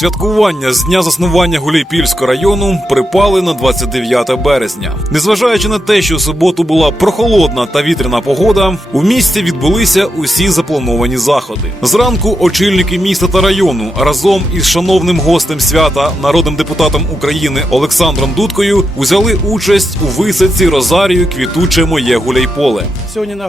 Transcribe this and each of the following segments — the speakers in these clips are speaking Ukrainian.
Святкування з дня заснування Гуляйпільського району припали на 29 березня. Незважаючи на те, що суботу була прохолодна та вітряна погода, у місті відбулися усі заплановані заходи. Зранку очільники міста та району разом із шановним гостем свята, народним депутатом України Олександром Дудкою, узяли участь у висадці Розарію Квітуче моє гуляйполе. Сьогодні на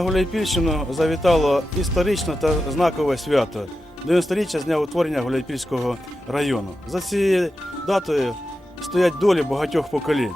Гуляйпільщину завітало історичне та знакове свято 90-річчя з дня утворення Гуляйпільського району. За цією датою стоять долі багатьох поколінь.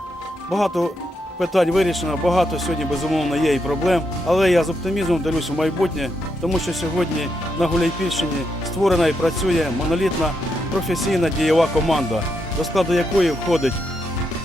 Багато питань вирішено, багато сьогодні безумовно є і проблем. Але я з оптимізмом дивлюсь у майбутнє, тому що сьогодні на Гуляйпільщині створена і працює монолітна професійна дієва команда, до складу якої входить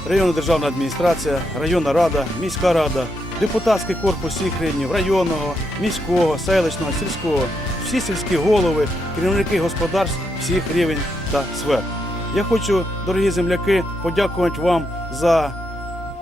районна державна адміністрація, районна рада, міська рада, депутатський корпус всіх рівнів районного, міського, селищного, сільського, всі сільські голови, керівники господарств всіх рівень та сфер. Я хочу, дорогі земляки, подякувати вам за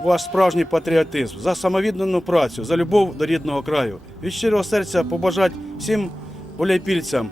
ваш справжній патріотизм, за самовіддану працю, за любов до рідного краю. Від щирого серця побажати всім воляйпільцям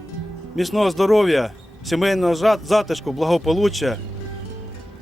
міцного здоров'я, сімейного затишку, благополуччя,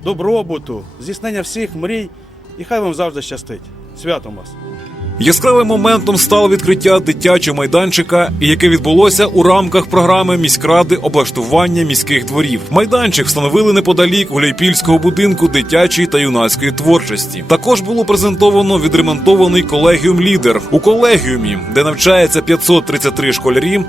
добробуту, здійснення всіх мрій, і хай вам завжди щастить. Святом вас! Яскравим моментом стало відкриття дитячого майданчика, яке відбулося у рамках програми міськради облаштування міських дворів. Майданчик встановили неподалік Гуляйпільського будинку дитячої та юнацької творчості. Також було презентовано відремонтований колегіум лідер. У колегіумі, де навчається 533 школярі,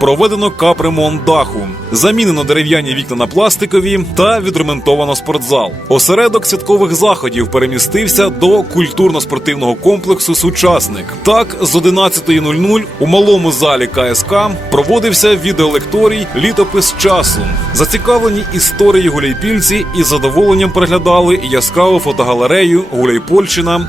проведено капремонт даху, замінено дерев'яні вікна на пластикові та відремонтовано спортзал. Осередок святкових заходів перемістився до культурно-спортивного комплексу Сучасник. Так, з 11.00 у малому залі КСК проводився відеолекторій Літопис часу. Зацікавлені історії гуляйпільці із задоволенням переглядали яскраву фотогалерею Гуляйпольщина,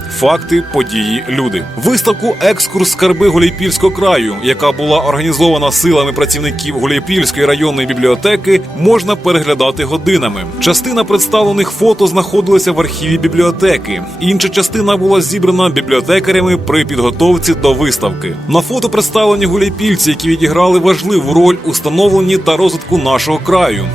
факти, події, люди. Виставку Екскурс скарби Гуляйпільського краю, яка була організована силами працівників Гуляйпільської районної бібліотеки, можна переглядати годинами. Частина представлених фото знаходилася в архіві бібліотеки. Інша частина була зібрана бібліотекарями при підготовці до виставки. На фото представлені гуляйпільці, які відіграли важливу роль у становленні та розвитку нашого краю,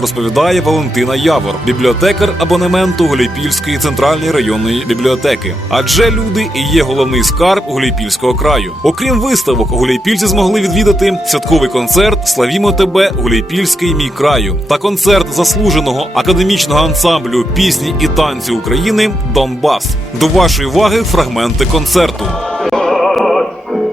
розповідає Валентина Явор, бібліотекар абонементу Гуляйпільської центральної районної бібліотеки. Адже люди і є головний скарб Гуляйпільського краю. Окрім виставок, гуляйпільці змогли відвідати святковий концерт Славімо тебе, Гуляйпільський мій краю та концерт заслуженого академічного ансамблю пісні і танці України Донбас. До вашої уваги фрагменти концерту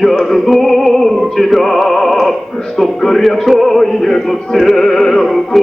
Я жду тебя, чтоб горячо и нежно к сердцу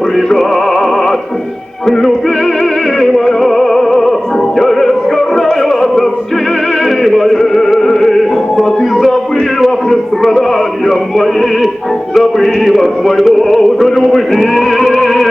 прижать. Любимая, я ведь сгораю от тоски моей, а ты забыла все страдания мои, забыла свой долг любви. Любви.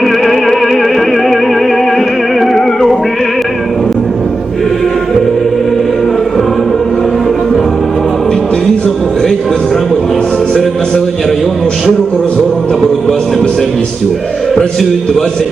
Боротьба з неписемністю. Працюють 20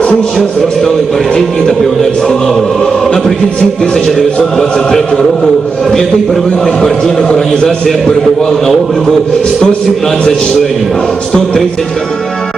В цей зростали партійні та піонерські лави. Наприкінці 1923 року в п'яти первинних партійних організаціях перебували на обліку 117 членів, 130 кандидатів.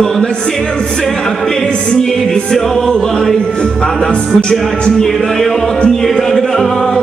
Легко на сердце от песни веселой Она скучать не дает никогда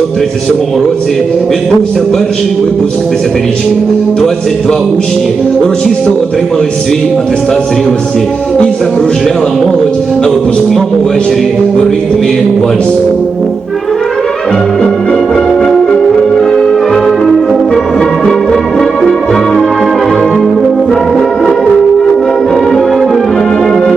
1937 році відбувся перший випуск десятирічки. 22 учні урочисто отримали свій атестат зрілості і закружляла молодь на випускному вечорі в ритмі вальсу.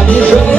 Обіжає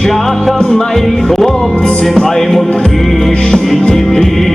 сади, чата найхлопці, наймудріші діти.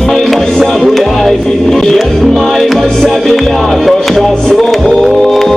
Єднаймося, гуляй, єднаймося біля коша свого.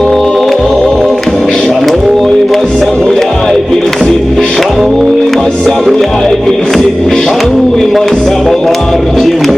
Шануймося, гуляй, пільці, шануймося, гуляй, пільці, шануймося, бо варті ми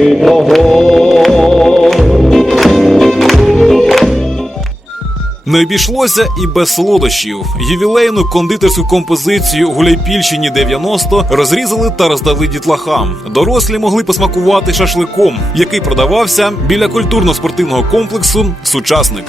Не обійшлося і без солодощів. Ювілейну кондитерську композицію Гуляйпільщині 90 розрізали та роздали дітлахам. Дорослі могли посмакувати шашликом, який продавався біля культурно-спортивного комплексу Сучасник.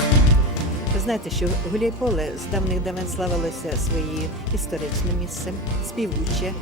Ви знаєте, що Гуляйполе з давних давен славилося своєю історичним місцем, співуче,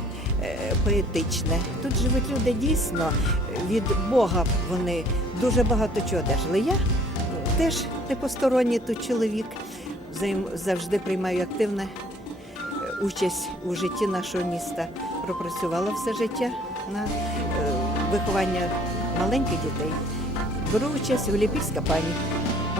е, поетичне. Тут живуть люди дійсно від Бога. Вони дуже багато чого одержали. Я теж не посторонній тут чоловік. Завжди приймаю активне е, участь у житті нашого міста. Пропрацювала все життя на е, виховання маленьких дітей. Беру участь у Олімпійська пані.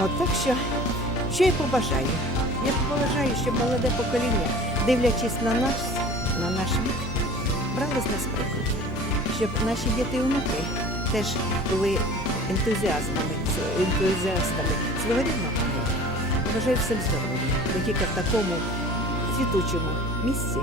От так що, що я побажаю? Я побажаю, щоб молоде покоління, дивлячись на нас, на наш вік, брали з нас приклад. Щоб наші діти і внуки теж були ентузіастами, ентузіастами. Свого рідного краю. Бажаю всім здоров'я, бо тільки в такому цвітучому місці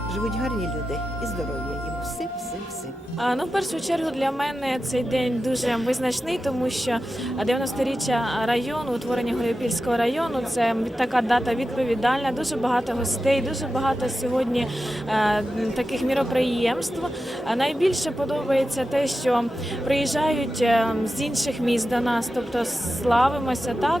живуть гарні люди і здоров'я їм всім, всім, всім. А, Ну, в першу чергу для мене цей день дуже визначний, тому що 90-річчя району, утворення Гуляйпільського району, це така дата відповідальна. Дуже багато гостей, дуже багато сьогодні е, таких міроприємств. А найбільше подобається те, що приїжджають е, з інших міст до нас, тобто славимося так.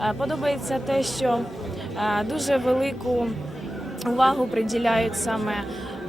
Е, Подобається те, що е, дуже велику увагу приділяють саме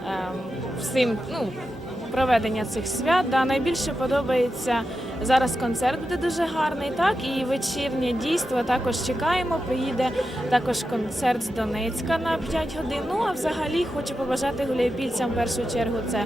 ем, всім ну, проведення цих свят. Да, найбільше подобається зараз концерт буде дуже гарний, так і вечірнє дійство також чекаємо. Приїде також концерт з Донецька на 5 годин. Ну а взагалі хочу побажати гуляйпільцям в першу чергу це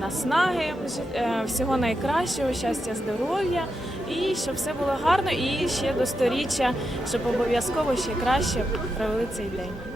наснаги, е, всього найкращого, щастя, здоров'я і щоб все було гарно. І ще до сторіччя, щоб обов'язково ще краще провели цей день.